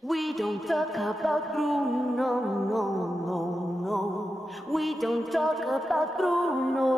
We don't talk about Bruno, no, no, no. We don't talk about Bruno.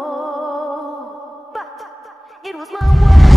But it was my world.